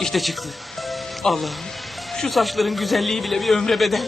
İşte çıktı. Allah'ım şu saçların güzelliği bile bir ömre bedel.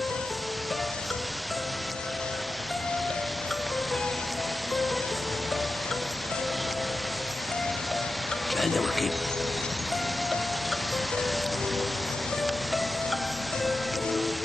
Ben de bakayım.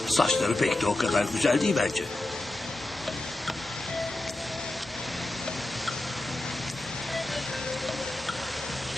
Saçları pek de o kadar güzel değil bence.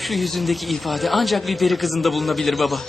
Şu yüzündeki ifade ancak bir peri kızında bulunabilir baba.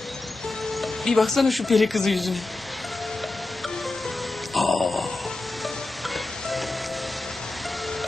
Bir baksana şu peri kızı yüzüne.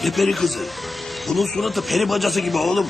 Ne peri kızı? Bunun suratı peri bacası gibi oğlum.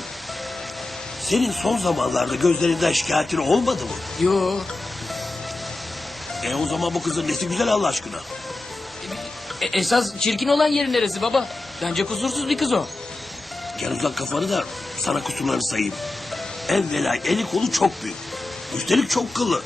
Senin son zamanlarda gözlerinden şikayetin olmadı mı? Yo. E o zaman bu kızın nesi güzel Allah aşkına? e- esas çirkin olan yeri neresi baba? Bence kusursuz bir kız o. Gel uzak kafanı da sana kusurlarını sayayım. Evvela eli kolu çok büyük. Üstelik çok kıllı.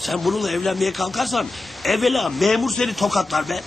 Sen bununla evlenmeye kalkarsan evvela memur seni tokatlar be.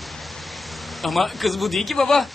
Ama kız bu değil ki baba.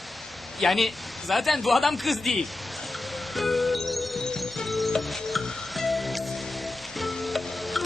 Yani zaten bu adam kız değil.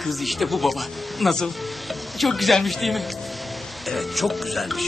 Kız işte bu baba. Nasıl? Çok güzelmiş değil mi? Evet çok güzelmiş.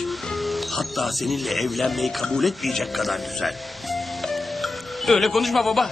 Hatta seninle evlenmeyi kabul etmeyecek kadar güzel. Öyle konuşma baba.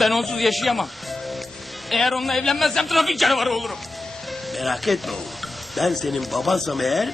Ben onsuz yaşayamam. Eğer onunla evlenmezsem trafik canavarı olurum. Merak etme oğlum. Ben senin babansam eğer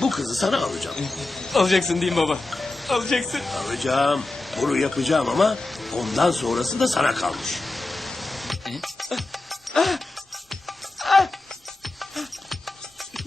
bu kızı sana alacağım. Alacaksın değil mi baba? Alacaksın. Alacağım. Bunu yapacağım ama ondan sonrası da sana kalmış.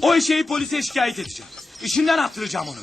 O eşeği polise şikayet edeceğim. İşimden attıracağım onu.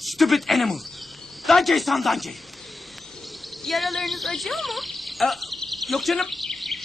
Stupid animal. Donkey san donkey. Yaralarınız acıyor mu? Aa, yok canım.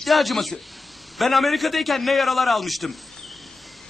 Ne acıması? Ben Amerika'dayken ne yaralar almıştım.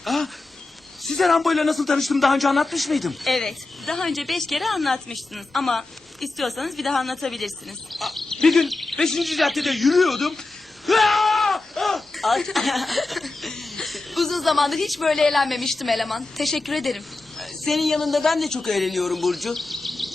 Aa, size Rambo ile nasıl tanıştım daha önce anlatmış mıydım? Evet. Daha önce beş kere anlatmıştınız ama istiyorsanız bir daha anlatabilirsiniz. Aa, bir gün 5. caddede yürüyordum. Aa! Aa! Uzun zamandır hiç böyle eğlenmemiştim eleman. Teşekkür ederim. Senin yanında ben de çok eğleniyorum Burcu.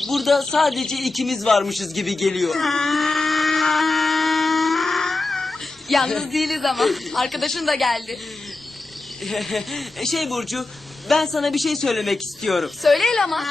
Burada sadece ikimiz varmışız gibi geliyor. Yalnız değiliz ama. Arkadaşın da geldi. şey Burcu, ben sana bir şey söylemek istiyorum. Söyle eleman.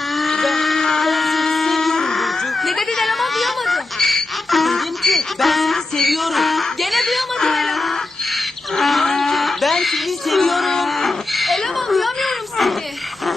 Ben, ben seni seviyorum Burcu. Ne dedin eleman duyamadım. Dedim ki ben seni seviyorum. Gene duyamadım eleman. Ben seni seviyorum. Eleman duyamıyorum seni.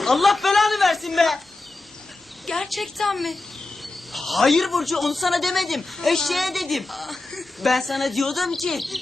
Allah belanı versin be. Gerçekten mi? Hayır Burcu onu sana demedim. Eşeğe dedim. Ben sana diyordum ki. Seni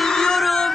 seviyorum.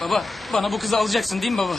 Baba bana bu kızı alacaksın değil mi baba?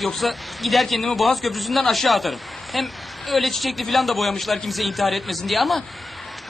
Yoksa gider kendimi Boğaz Köprüsü'nden aşağı atarım. Hem öyle çiçekli falan da boyamışlar kimse intihar etmesin diye ama...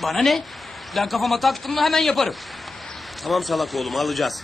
Bana ne? Ben kafama taktım mı hemen yaparım. Tamam salak oğlum alacağız.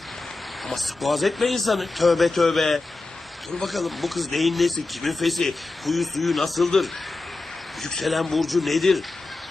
Ama sık boğaz etme insanı. Tövbe tövbe. Dur bakalım bu kız neyin nesi, kimin fesi, huyu suyu nasıldır? Yükselen burcu nedir?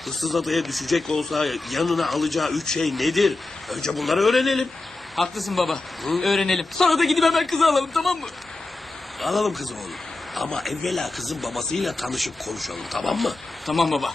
Issız adaya düşecek olsa yanına alacağı üç şey nedir? Önce bunları öğrenelim. Haklısın baba. Öğrenelim. Sonra da gidip hemen kızı alalım tamam mı? Alalım kızı oğlum. Ama evvela kızın babasıyla tanışıp konuşalım tamam mı? Tamam baba.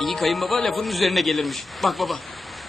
İyi kayınbaba lafının üzerine gelirmiş. Bak baba.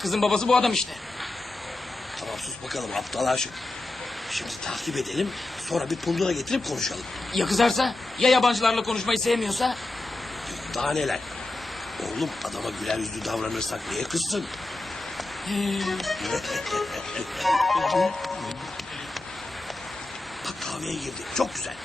Kızın babası bu adam işte. Tamam sus bakalım aptal aşık. Şimdi takip edelim sonra bir punduna getirip konuşalım. Ya kızarsa? Ya yabancılarla konuşmayı sevmiyorsa? Daha neler? Oğlum adama güler yüzlü davranırsak niye kızsın? Bak kahveye girdi. Çok güzel.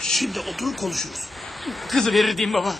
Şimdi oturup konuşuruz. Kızı verir diyeyim baba.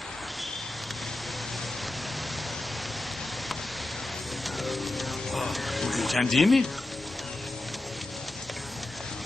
Değil mi?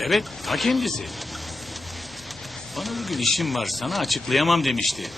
Evet, ta kendisi. Bana bugün işim var, sana açıklayamam demişti.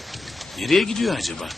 Nereye gidiyor acaba?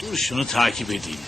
Dur şunu takip edeyim.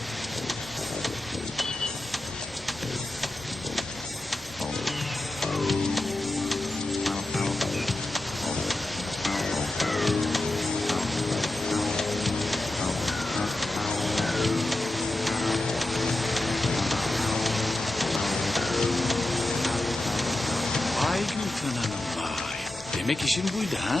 Demek işin buydu ha?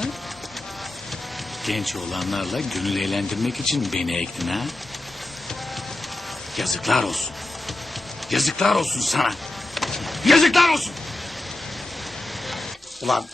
Genç olanlarla gönül eğlendirmek için beni ektin ha? Yazıklar olsun. Yazıklar olsun sana. Yazıklar olsun. Ulan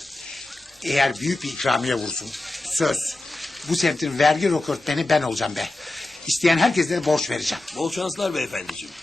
eğer büyük bir ikramiye vursun söz bu semtin vergi rekortmeni ben olacağım be. İsteyen herkese borç vereceğim. Bol şanslar beyefendiciğim.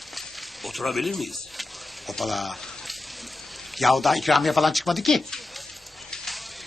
Oturabilir miyiz? Hopala. Yahu daha ikramiye falan çıkmadı ki.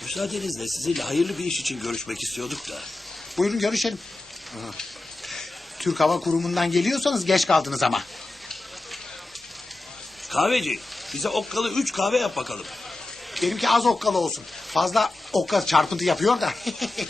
Müsaadenizle sizinle hayırlı bir iş için görüşmek istiyorduk da. Buyurun görüşelim. Türk Hava Kurumu'ndan geliyorsanız geç kaldınız ama. Kahveci bize okkalı üç kahve yap bakalım. Benimki az okkalı olsun. Fazla okka çarpıntı yapıyor da. Ee,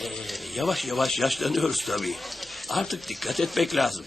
yavaş yavaş yaşlanıyoruz tabii. Artık dikkat etmek lazım.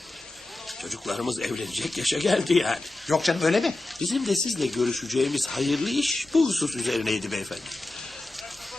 Çocuklarımız evlenecek yaşa geldi yani. Yok canım öyle mi? Bizim de sizle görüşeceğimiz hayırlı iş bu husus üzerineydi beyefendi.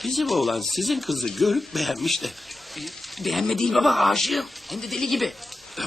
Bizim oğlan sizin kızı görüp beğenmiş de. Beğenme değil baba aşığım. Hem de deli gibi.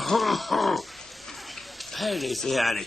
Her neyse yani.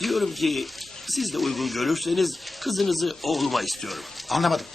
Diyorum ki siz de uygun görürseniz kızınızı oğluma istiyorum. Anlamadım.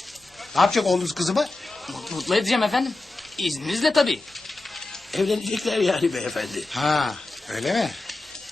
Ne yapacak oğlunuz kızımı? Mutlu edeceğim efendim. İzninizle tabii. Evlenecekler yani beyefendi. Ha öyle mi?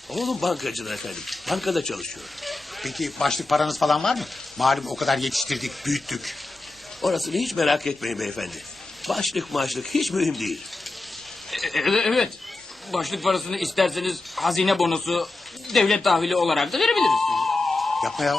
Oğlum bankacıdır efendim. Bankada çalışıyor. Peki başlık paranız falan var mı? Malum o kadar yetiştirdik, büyüttük. Orasını hiç merak etmeyin beyefendi. Başlık maçlık hiç mühim değil. Evet, evet. Başlık parasını isterseniz hazine bonosu, devlet tahvili olarak da verebiliriz. Yapma ya.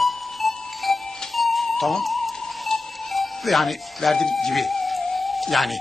Tamam. Yani verdim gibi. Yani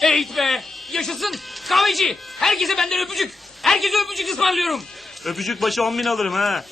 Hey be! Yaşasın! Kahveci! Herkese benden öpücük! Herkese öpücük ısmarlıyorum. Öpücük başı on bin alırım ha.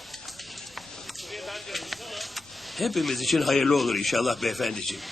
Hepimiz için hayırlı olur inşallah beyefendiciğim.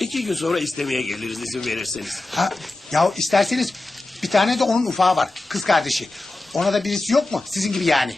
İki gün sonra istemeye geliriz izin verirseniz. ha ya isterseniz bir tane de onun ufağı var. Kız kardeşi. Ona da birisi yok mu? Sizin gibi yani.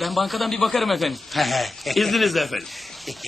Ben bankadan bir bakarım efendim. İzninizle efendim.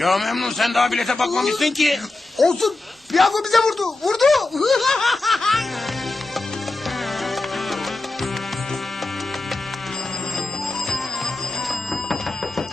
Ya memnun sen daha bilete bakmamışsın ki. Olsun. Piyango bize vurdu. Vurdu.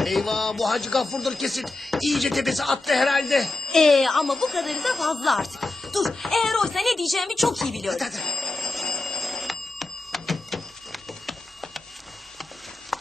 Eyvah bu Hacı Gafur'dur kesin. İyice tepesi attı herhalde. Ee, ama bu kadarı da fazla artık. Dur eğer oysa ne diyeceğimi çok iyi biliyorum.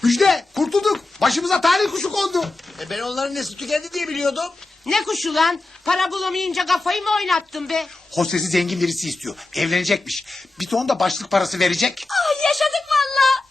Müjde kurtulduk. Başımıza talih kuşu kondu. E ben onların nesli tükendi diye biliyordum. Ne kuşu lan? Para bulamayınca kafayı mı oynattın be? Hostesi zengin birisi istiyor. Evlenecekmiş. Bir ton da başlık parası verecek. Ay yaşadık valla.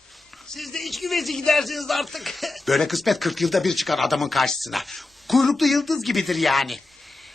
Siz de iç güveysi gidersiniz artık. Böyle kısmet 40 yılda bir çıkar adamın karşısına. Kuyruklu yıldız gibidir yani.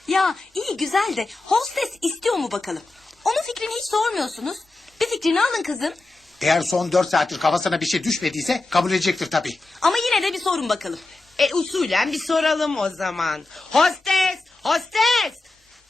Ya iyi güzel de hostes istiyor mu bakalım? Onun fikrini hiç sormuyorsunuz. Bir fikrini alın kızım. Eğer son dört saattir kafasına bir şey düşmediyse kabul edecektir tabii. Ama yine de bir sorun bakalım. E usulen bir soralım o zaman. Hostes! Hostes!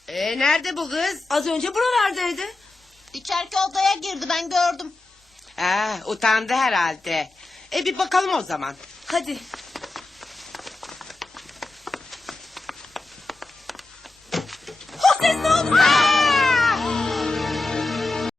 E nerede bu kız? Az önce buralardaydı. İçerki odaya girdi ben gördüm. Ha, utandı herhalde. E bir bakalım o zaman. Hadi.